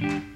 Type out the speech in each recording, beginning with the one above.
Mm-hmm.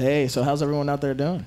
Hey, so how's everyone out there doing?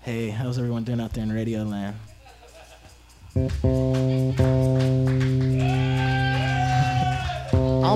Hey, how's everyone doing out there in Radio Land?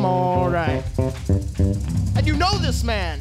I'm alright. And you know this man.